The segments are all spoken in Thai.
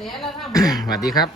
สวัสดีครับ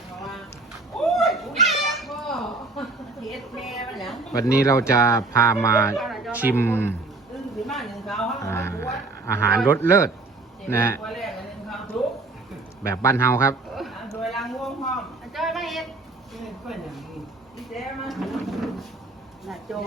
วันนี้เราจะพามาชิมอาหารรสเลิศนะะแบบบ้านเฮาครับ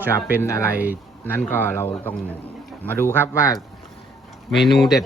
จะเป็นอะไรนั้นก็เราต้องมาดูครับว่าเมนูเด็ด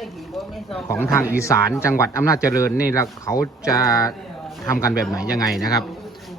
ของทางอีสานจังหวัดอำนาจเจริญนี่แล้วเขาจะทำกันแบบไหนยังไงนะครับ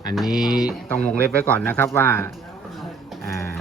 อันนี้ต้องวงเล็บไว้ก่อนนะครับว่าอ่า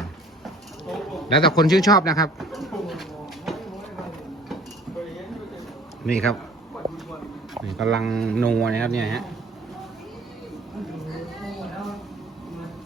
แล้วแต่คนชื่นชอบนะครับ นี่ครับนี่กำลังนัวนะครับเนี่ยฮะ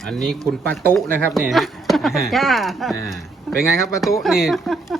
อันนี้คุณป้าตุนะครับเนี่ยฮะจ้าอ่าเป็นไงครับป้าตุนี่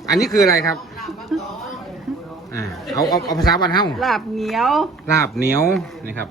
อันนี้คืออะไรครับ อ่าเอาเอาเอาภาษาบ้านเฮ้าลาบเหนียวลาบเหนียวนี่ครับ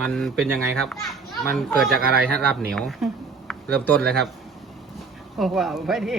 มันเป็นยังไงครับ มันเกิดจากอะไรฮะลาบเหนียว เริ่มต้นเลยครับโอ้โหไปดิ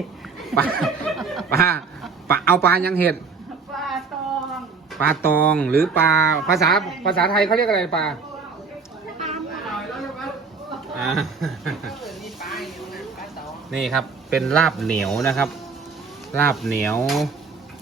ปลาปลาปลาเอาปลายังเห็ดปลาตองปลาตองหรือปลาภาษาภาษาไทยเขาเรียกอะไรปลาอ่านี่ปลาอยู่นะปลาตองนี่ครับเป็นลาบเหนียวนะครับ ลาบเหนียว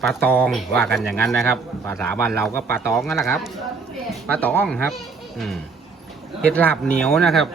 ปลาตองว่ากันอย่างนั้นนะครับ ภาษาบ้านเราก็ปลาตองนั่นแหละครับปลาตองครับ อืมเห็ดลาบเหนียวนะครับ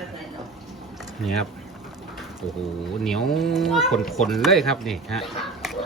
นี่ครับโอ้โหเหนียวขนๆเลยครับนี่ฮะ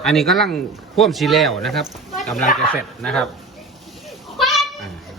อันนี้กำลังพ่วมชีแล้วนะครับกำลังจะเสร็จนะครับ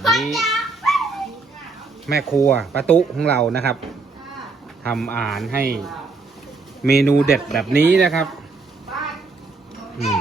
วันนี้แม่ครัวปาตุของเรานะครับทำอาหารให้เมนูเด็ดแบบนี้นะครับ อืม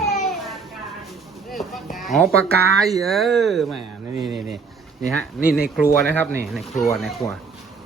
อ๋อปลากายเออแหมนี่นี่นี่นี่ฮะนี่ในครัวนะครับนี่ในครัวในครัว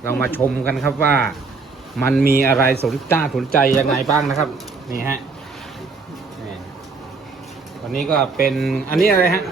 เรามาชมกันครับว่า มันมีอะไรสนจ้าสนใจยังไงบ้างนะครับ นี่ฮะนี่วันนี้ก็เป็นอันนี้อะไรฮะ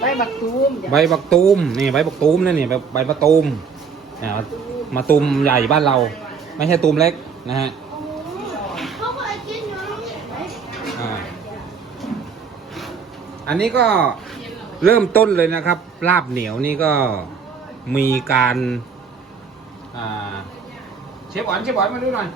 ใบบักตูมใบบักตูมนี่ใบบักตูมนั่นนี่ใบใบมะตูมเนี่ยมาตูมใหญ่บ้านเรา ไม่ใช่ตูมเล็กนะฮะอ่า อันนี้ก็เริ่มต้นเลยนะครับ ลาบเหนียวนี่ก็มีการอ่าเชฟหวานเชฟหวานมาดูหน่อย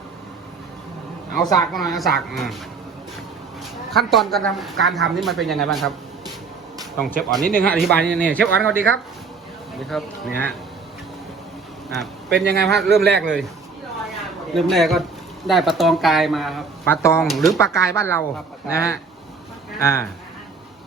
เอาสากมาหน่อยเอาสากอ่าขั้นตอนการทำการทำนี่มันเป็นยังไงบ้างครับ ต้องเชฟอ่อนนิดนึงฮะอธิบายนิดนึงนี่เชฟอ่อนสวัสดีครับสวัสดีครับนี่ฮะอ่าเป็นยังไงฮะเริ่มแรกเลย เริ่มแรกก็ได้ปลาตองกายมาครับปลาตองหรือปลากายบ้านเราครับปลากายนะฮะอ่า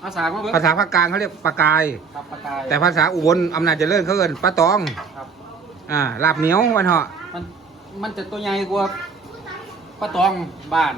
อาสามาเบิ้งภาษาภาคกลางเขาเรียกปลากาย ครับปลากายแต่ภาษาอุบลอำนาจเจริญเขาเอิ้นปลาตอง ครับ อ่าลาบเหนียววันเหาะมันมันจะตัวใหญ่กว่าปลาตองบ้าน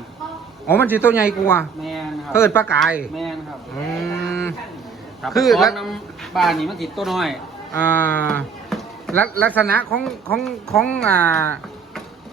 อ๋อมันสิตัวใหญ่กว่าแมนครับเขาเอิ้นปลากายแมนครับอืมครับคือปลาแล้ตวองน้ำบ้านนี่มันติดตัวน้อย อ่าลักลักษณะของของของอ่า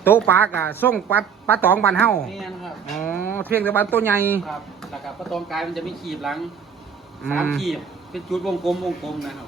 โต๊ะปลากะส่งปลาปลาตองบ้านเฮาแมนครับ อ๋อ เพียงแต่ว่าตัวใหญ่ ครับแล้วก็ปลาตองกายมันจะไม่ขีบหลังอืสามมขีบเป็นจุดวงกลมวงกลมนะครับ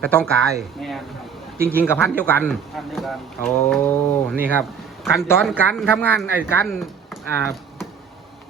ปลาตองกาย แมนครับจริง ๆ กับพันธุ์เดียวกันทำด้วยกันโอ้ นี่ครับ ขั้นตอนการทำงานไอ้การอ่า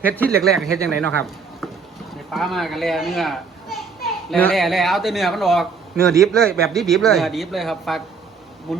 เฮ็ดที่แรกๆเฮ็ดยังไงเนาะครับในปลามากันแล่เนื้อเนื้แล่อแล่แล่เอาแต่เนื้อมันออกเนื้อดิบเลย แบบดิบๆเลย เนื้อดิบเลยครับปัด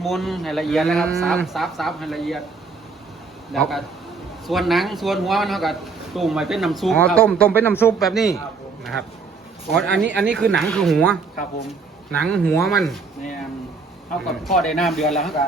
มุนๆให้ละเอียดนะครับอืมซับซับซับให้ละเอียดแล้วก็ส่วนหนังส่วนหัวมันเขาก็ ต้มไว้เป็นน้ำซุปอ๋อครับต้มต้มเป็นน้ำซุปแบบนี้ครับผมนะครับอ๋ออันนี้อันนี้คือหนังคือหัว ครับผมหนังหัวมัน เนี่ยเขาก็ทอดได้น้ำเดือนแล้วเขาก็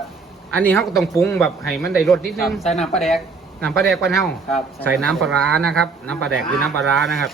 อันนี้เขาก็ต้องปรุงแบบให้มันได้รสนิดคนึรับงใส่น้ำปลาแดกน้ำปลาแดกกวนเฮาครับใส่น้ำปลาร้านะครับ น้ำปลาแดกคือน้ำปลาร้านะครับ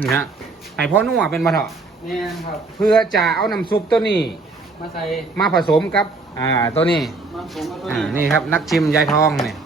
นี่ฮะให้พ่อนัวเป็นมาเถอะเนี่ยครับเพื่อจะเอาน้ำซุปตัวนี้ มาใส่มาผสมกับอ่าตัวนี้น้ำผงกับตัวอ่านี้นี่ครับนักชิมยายทองเนี่ย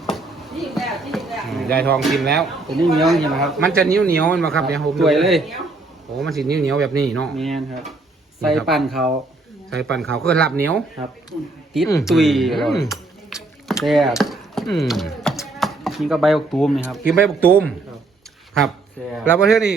ที่แล้วที่แล้วอืม ยายทองชิมแล้ว ตัวนี้เหนียวใช่ไหมครับมันจะเหนียวเหนียวๆมันมาครับเนี่ยผมสวยเลยโอ้มันสิเหนียวเหนียวๆแบบนี้เนาะเนี่ยครับ ใส่ปั่นเขาใส่ปั่นเขาวคือลาบเหนียวครับติดอืมตุยอืมแซ่บอืมกินกับใบออกตูมนี่ครับ กินใบบักตูมครับ ครับ แซ่บแล้วประเทศนี้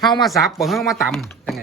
เฮามาสับบ่เฮามาตำยังไง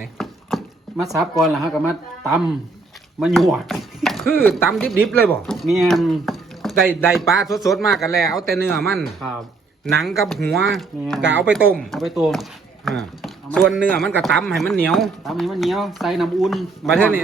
มาซับก่อนแล้วฮะก็มาตำมาหยวดคือตำดิบๆเลยบ่เมียน ได้ได้ปลาสดๆมากกันแล้วเอาแต่เนื้อมัน ครับ หนังกับหัวเนี่ยก็เอาไปต้มเอาไปต้ม อ่าเอามา ส่วนเนื้อมันก็ตำให้มันเหนียวทำให้มันเหนียวใส่น้ำอุ่นบัดเทอนี่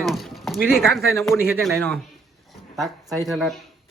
วิธีการใส่น้ำอุ่นนี่เฮ็ดจังไดเนาะตักใส่เทอละ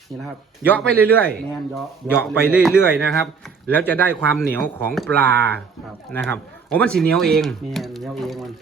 นี่นะครับเหยาะไปเรื่อยแมนเหยาะๆเหยาะไปเรื่อยๆนะครับ แล้วจะได้ความเหนียวของปลาครับนะครับโอ้มันสิเหนียวเอง แมนเหนียวเองมัน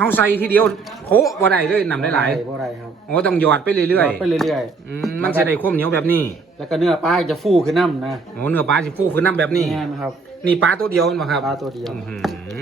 เฮาใส่ทีเดียวโพะบ่ได้เลยนำได้หลายบ่ได้ครับๆโอ้ต้องหยอดไปเรื่อยหยอดไปเรื่อยๆอืมมันจะได้ความเหนียวแบบนี้ๆแล้วก็เนื้อปลาจะฟูขึ้นน้ำนะโอ้เนื้อปลาสิฟูขึ้นน้ำแบบนี้แมนครับนี่ปลาตัวเดียวมั้งครับปลาตัวเดียวอื้อหื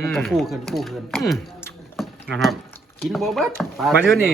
มันจะอฟูขึ้นฟูขึ้นอืมนะครับ กินโบเบิดปลมาเที่ยวนี่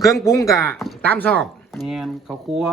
เครื่องปรุงกะตามชอบแมนข้าวคั่ว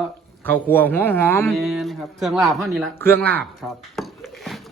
ข้าวคั่วหัวหอมแมนครับเครื่องลาบเท่านี้ละเครื่องลาบครับ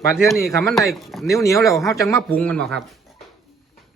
บาเที่ยวนี่คำมันได้เหนียวเหนียวๆแล้วเฮาจังมาปรุงมันบ่ครับ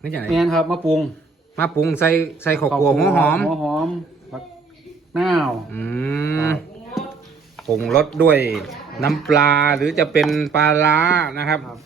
นี่จังไดแมนครับมาปรุงมาปรุงใส่ใส่ข้าวคั่วหัวหอมหัวหอมบักนาวอืคมรับปรุงรสด้วยน้ำปลาหรือจะเป็นปลาล้านะครับครับ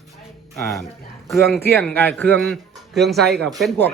อ่าเครื่องเคี่ยงอ่าเครื่องเครื่องใส่กับเป็นพวก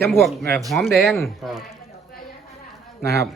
จำพวกเอ่อหอมแดงครับนะครับ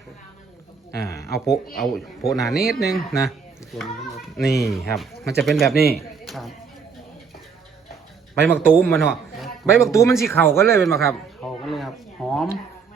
อ่าเอาโปะเอาโปะหนานิดนึงนะเป็นทั้งหมดนี่ครับ มันจะเป็นแบบนี้ครับใบมักตูมมันเหรอ ใบมักตูมมันสีเข่ากันเลยเป็นมาครับ เข้ากันเลยครับหอม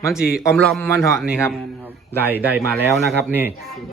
มันสีอมลอมมันเหรอนี่ครับ แมนครับได้ได้มาแล้วนะครับนี่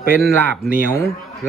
เป็นลาบเหนียว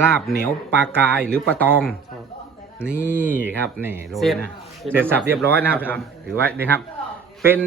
ลาบเหนียวปลากายหรือปลาตอง ครับ นี่ครับนี่โรยเสร็จนะเสร็จเสร็จสับเรียบร้อยนะครับครับ ถือไว้นี่ครับ เป็น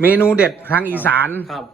เมนูเด็ดทางอีสานครับ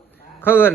เคลื่อน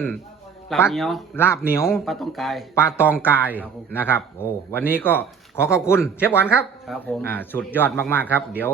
ลาบเหนียวลาบเหนียวปลาต้องกาย ปลาตองกายครับผม นะครับ โอ้วันนี้ก็ขอขอบคุณเชฟบอลครับ ครับผม อ่าสุดยอดมาก ๆ ครับ เดี๋ยว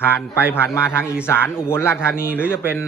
ผ่านไปผ่านมาทางอีสานอุบลราชธานี หรือจะเป็น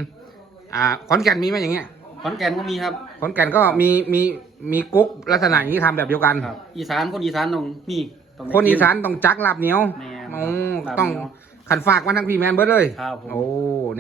อ่าขอนแก่นมีไหมอย่างเงี้ยขอนแก่นก็มีครับ ขอนแก่นก็มีมีมีกุ๊กลักษณะอย่างนี้ทำแบบเดียวกัน ครับ อีสานคนอีสานต้องมีต้องได้คนอีสานกิต้องจักลาบเหนียวแม่นโอ้ครับต้องลาบเหนียว ขันฝากมาทั้งพี่แมนเบิร์ดเลยครับผม โอ้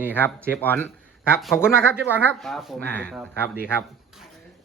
นี่ครับเชฟออนครับขอบคุณมากครับเชฟออนครับ ครับผมอ่าครับ ครับดีครับ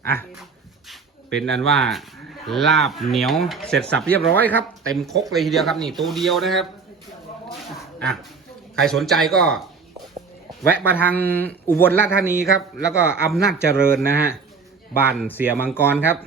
อะเป็นอันว่าลาบเหนียวเสร็จสับเรียบร้อยครับ เต็มครกเลยทีเดียวครับนี่ตัวเดียวนะครับ อะใครสนใจก็ แวะมาทางอุบลราชธานีครับ แล้วก็อำนาจเจริญนะฮะบ้านเสียมังกรครับ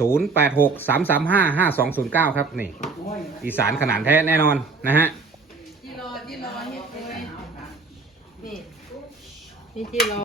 086 335 5209 ครับนี่ อีสานขนาดแท้แน่นอนนะฮะจีรอจีรอเฮ็ดเลยนี่นี่จีรอ